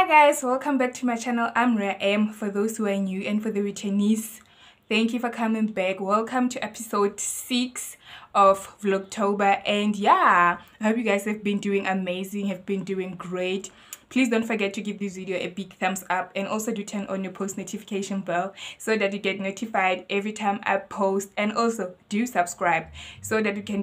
hi guys welcome back to my channel. I'm Reaah M for those who are new and for the returnees. Thank you for coming back. Welcome to episode 6 of vlogtober. And yeah i hope you guys have been doing amazing have been doing great. Please don't forget to give this video a big thumbs up and also do turn on your post notification bell so that you get notified every time i post. And also do subscribe so that you can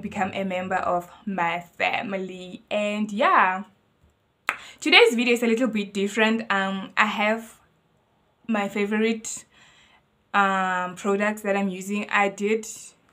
become a member of my family. And yeah today's video is a little bit different. Um i have my favorite um products that i'm using. I did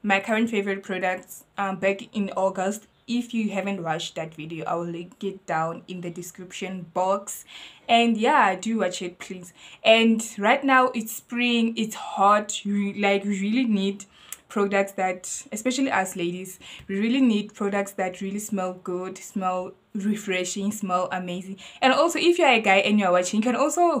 my current favorite products um back in august. If you haven't watched that video i will link it down in the description box. And yeah do watch it please. And right now it's spring it's hot. You like we really need products that especially us ladies we really need products that really smell good smell refreshing smell amazing. And also if you're a guy and you're watching you can also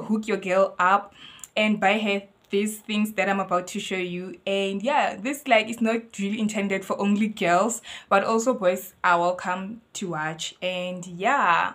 hook your girl up and buy her these things that i'm about to show you. And yeah this like is not really intended for only girls but also boys are welcome to watch. And yeah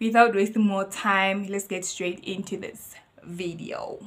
without wasting more time let's get straight into this video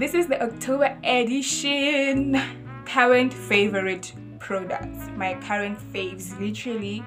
this is the october edition. Current favorite products. My current faves literally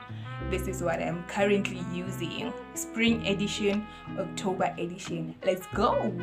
this is what i'm currently using. Spring edition october edition. Let's go.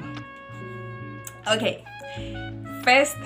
Okay. First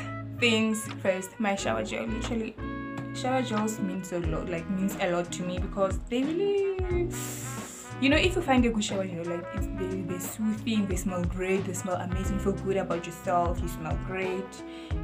things first my shower gel. Literally shower gels mean so lot like means a lot to me because they really you know if you find a good shower you know, like it's they, they're soothing they smell great they smell amazing feel good about yourself you smell great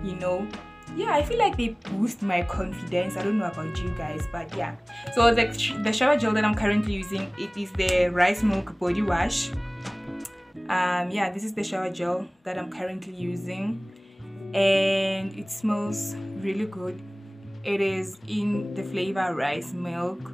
you know. Yeah i feel like they boost my confidence. I don't know about you guys but yeah. So the, the shower gel that i'm currently using it is the rice milk body wash. Um yeah this is the shower gel that i'm currently using. And it smells really good. It is in the flavor rice milk.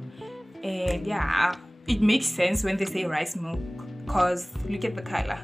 And yeah it makes sense when they say rice milk because look at the color.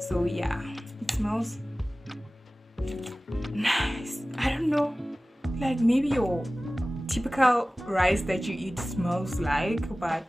So yeah it smells nice. I don't know. Like maybe your typical rice that you eat smells like but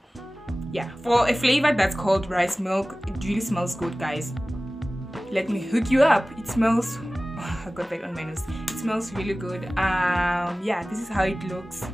yeah. For a flavor that's called rice milk it really smells good guys. Let me hook you up. It smells oh, i got that on my nose. It smells really good. Um yeah this is how it looks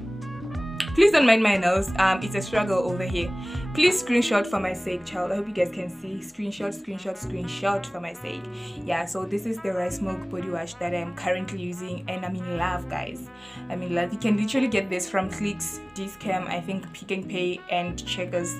please don't mind my nails. Um it's a struggle over here. Please screenshot for my sake child. I hope you guys can see. Screenshot screenshot screenshot for my sake. Yeah so this is the rice milk body wash that i'm currently using and i'm in love guys. I'm in love. You can literally get this from clicks Dischem i think pick and pay and checkers.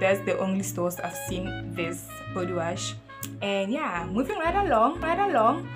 That's the only stores i've seen this body wash. And yeah moving right along right along.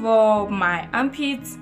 For my armpits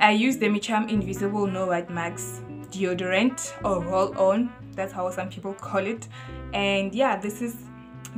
i use the Mitchum invisible no white marks deodorant or roll on that's how some people call it. And yeah this is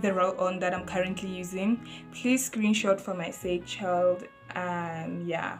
the roll on that i'm currently using. Please screenshot for my sake child um yeah.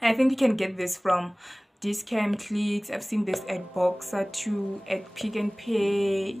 I think you can get this from discount clicks i've seen this at boxer too at pick and pay.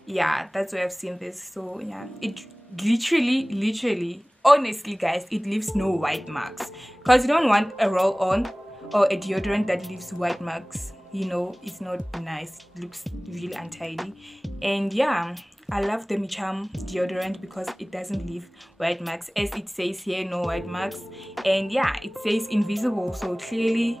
Yeah that's where i've seen this so yeah. It literally literally honestly guys it leaves no white marks. Because you don't want a roll on or a deodorant that leaves white marks you know it's not nice it looks really untidy. And yeah i love the Mitchum deodorant because it doesn't leave white marks as it says here no white marks. And yeah it says invisible so clearly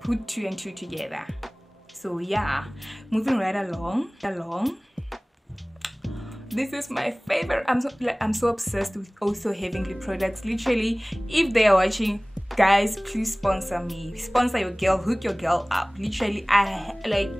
put two and two together. So yeah moving right along along. This is my favorite i'm so like i'm so obsessed with also heavenly products. Literally if they are watching guys please sponsor me. Sponsor your girl hook your girl up. Literally i like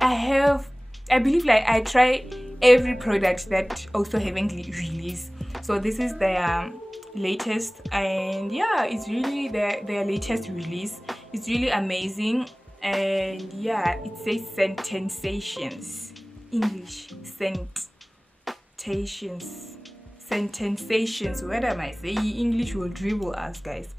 i have i believe like i try every product that also heavenly release so this is their latest and yeah it's really their their latest release. It's really amazing and yeah it says sentensations english sentensations sentensations what am i saying? English will dribble us guys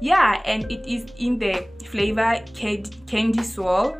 yeah and it is in the flavor candy swirl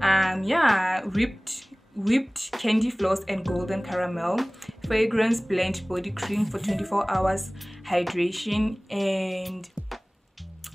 um yeah ripped whipped candy floss and golden caramel. Fragrance blend body cream for 24 hours hydration and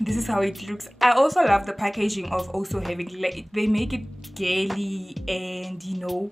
this is how it looks. I also love the packaging of also having like they make it gaily and you know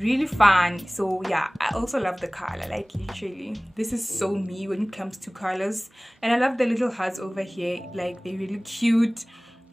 really fun. So yeah i also love the color like literally. This is so me when it comes to colors. And i love the little hearts over here like they're really cute.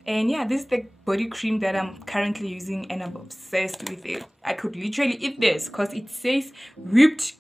And yeah this is the body cream that i'm currently using and i'm obsessed with it. I could literally eat this because it says whipped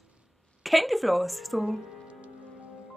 candy floss. So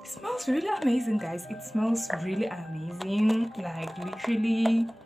it smells really amazing guys. It smells really amazing. Like literally it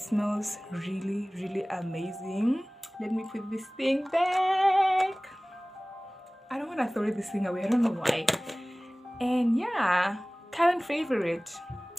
smells really really amazing. Let me put this thing back. I don't want to throw this thing away i don't know why. And yeah current favorite.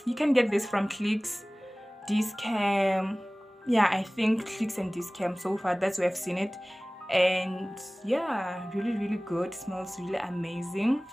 You can get this from clicks Dischem. Yeah i think clicks and Dischem so far that's where i've seen it. And yeah really really good smells really amazing.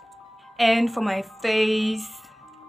And for my face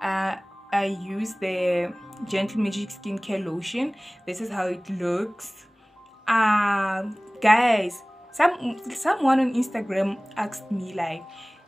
uh, I use the Gentle Magic skincare lotion. This is how it looks. Um, guys, some someone on Instagram asked me like,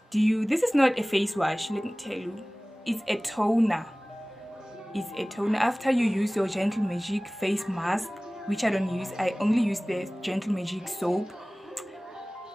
"Do you? This is not a face wash. Let me tell you, it's a toner. It's a toner. After you use your Gentle Magic face mask, which I don't use, I only use the Gentle Magic soap.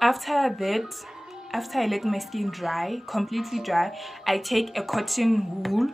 After that." After I let my skin dry, completely dry, I take a cotton wool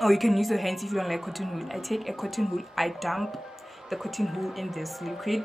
or you can use your hands if you don't like cotton wool. I take a cotton wool i dump the cotton wool in this liquid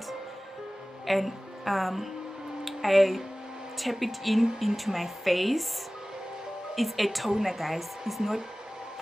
and um, i tap it in into my face. It's a toner guys. It's not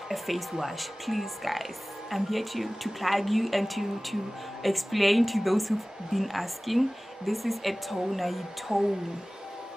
a face wash. Please guys i'm here to to plug you and to to explain to those who've been asking. This is a toner you tone.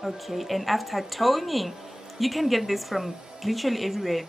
Okay and after toning you can get this from literally everywhere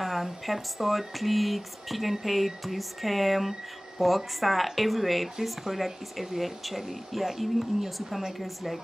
um, Pep Store, Clicks, Pick and Pay, Dischem, Boxer, everywhere. This product is everywhere actually. Yeah, even in your supermarkets like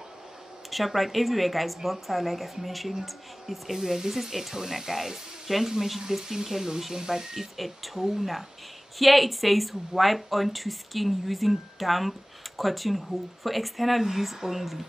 ShopRite, everywhere guys. Boxer, like I've mentioned, it's everywhere. This is a toner guys. Gentle mentioned the skincare lotion, but it's a toner. Here it says wipe onto skin using damp cotton wool for external use only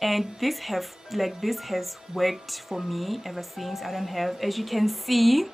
and this have like this has worked for me ever since. I don't have as you can see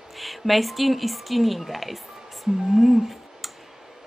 my skin is skinny guys. Smooth.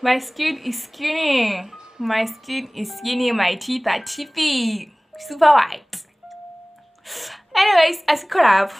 My skin is skinny. My skin is skinny. My teeth are chippy super white. Anyways a collab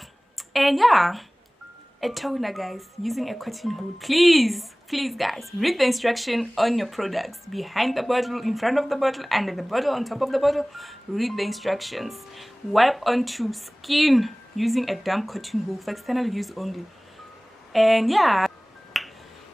and yeah a toner guys using a cotton wool. Please please guys read the instruction on your products. Behind the bottle in front of the bottle under the bottle on top of the bottle read the instructions. Wipe onto skin using a damp cotton wool for external use only. And yeah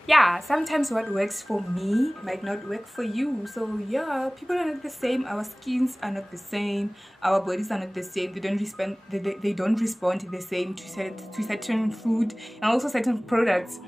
yeah sometimes what works for me might not work for you. So yeah people are not the same. Our skins are not the same. Our bodies are not the same. They don't respond they, they, they don't respond the same to, set, to certain food and also certain products.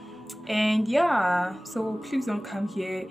And yeah so please don't come here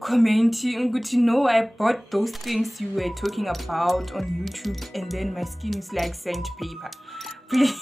commenting good to know i bought those things you were talking about on youtube and then my skin is like sandpaper. Please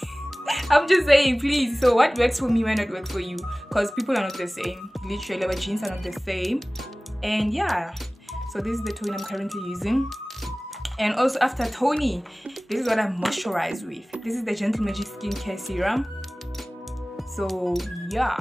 i'm just saying please. So what works for me might not work for you. Because people are not the same. Literally our jeans are not the same. And yeah. So this is the tone i'm currently using. And also after toning this is what i moisturize with. This is the gentle magic skincare serum. So yeah.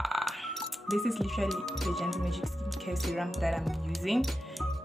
This is literally the gentle magic skincare serum that i'm using.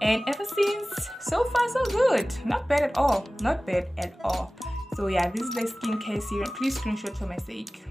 And ever since so far so good. Not bad at all. Not bad at all so yeah this is the skincare serum. Please screenshot for my sake.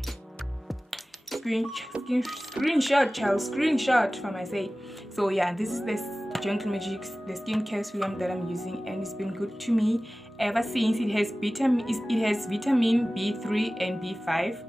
Screen, screen screenshot child screenshot for my sake. So yeah this is the gentle magic the skincare serum that i'm using and it's been good to me ever since. It has vitamin it has vitamin b3 and b5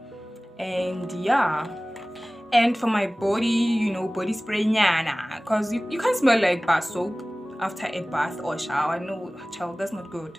and yeah. And for my body you know body spray nyana because you, you can smell like bath soap after a bath or shower. No child that's not good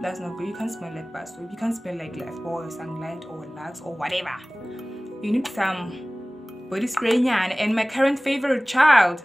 that's not good. You can't smell like bar soap you can't smell like life or oh, sunlight or lux or whatever. You need some body spray nyana and my current favorite child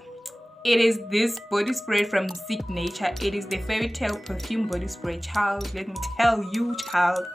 it is this body spray from signature it is the fairy tale perfume body spray child. Let me tell you child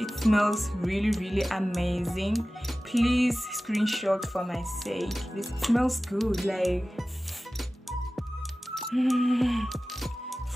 it smells really really amazing. Please screenshot for my sake. This smells good like mm.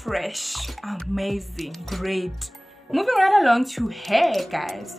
Fresh amazing great. Moving right along to hair guys.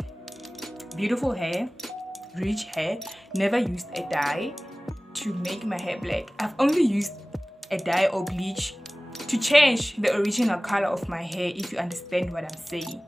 Beautiful hair rich hair. Never used a dye to make my hair black. I've only used a dye or bleach to change the original color of my hair if you understand what i'm saying.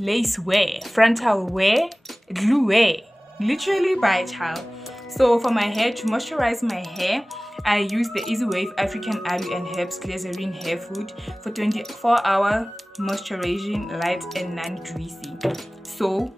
Lace wear frontal wear glue wear literally by child so for my hair to moisturize my hair I use the Easy Wave African Aloe and Herbs Glycerin Hair Food for 24 hour moisturizing, light and non-greasy. So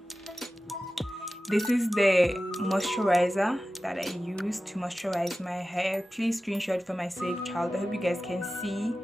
this is the moisturizer that I use to moisturize my hair. Please screenshot for my sake, child. I hope you guys can see.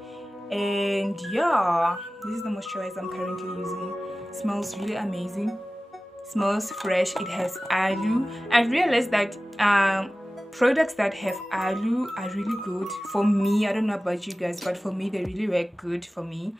And yeah, this is the moisturizer I'm currently using. It smells really amazing. Smells fresh. It has aloe. I realized that um products that have aloe are really good for me. I don't know about you guys but for me they really work good for me.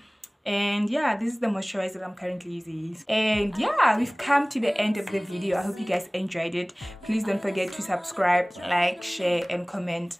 And yeah this is the moisturizer that i'm currently using. And yeah we've come to the end of the video. I hope you guys enjoyed it. Please don't forget to subscribe like share and comment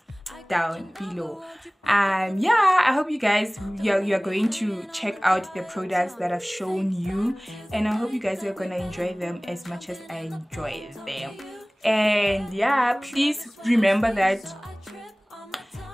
down below. Um yeah i hope you guys you're, you're going to check out the products that i've shown you. And i hope you guys are gonna enjoy them as much as i enjoy them and yeah please remember that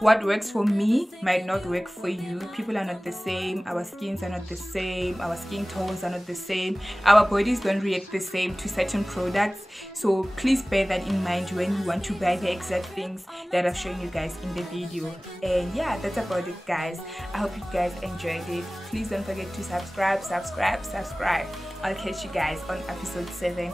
what works for me might not work for you. People are not the same. Our skins are not the same. Our skin tones are not the same. Our bodies don't react the same to certain products. So please bear that in mind when you want to buy the exact things that i've shown you guys in the video. And yeah that's about it guys. I hope you guys enjoyed it. Please don't forget to subscribe subscribe subscribe. I'll catch you guys on episode 7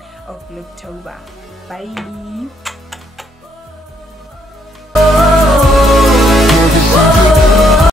of Vlogtober 拜。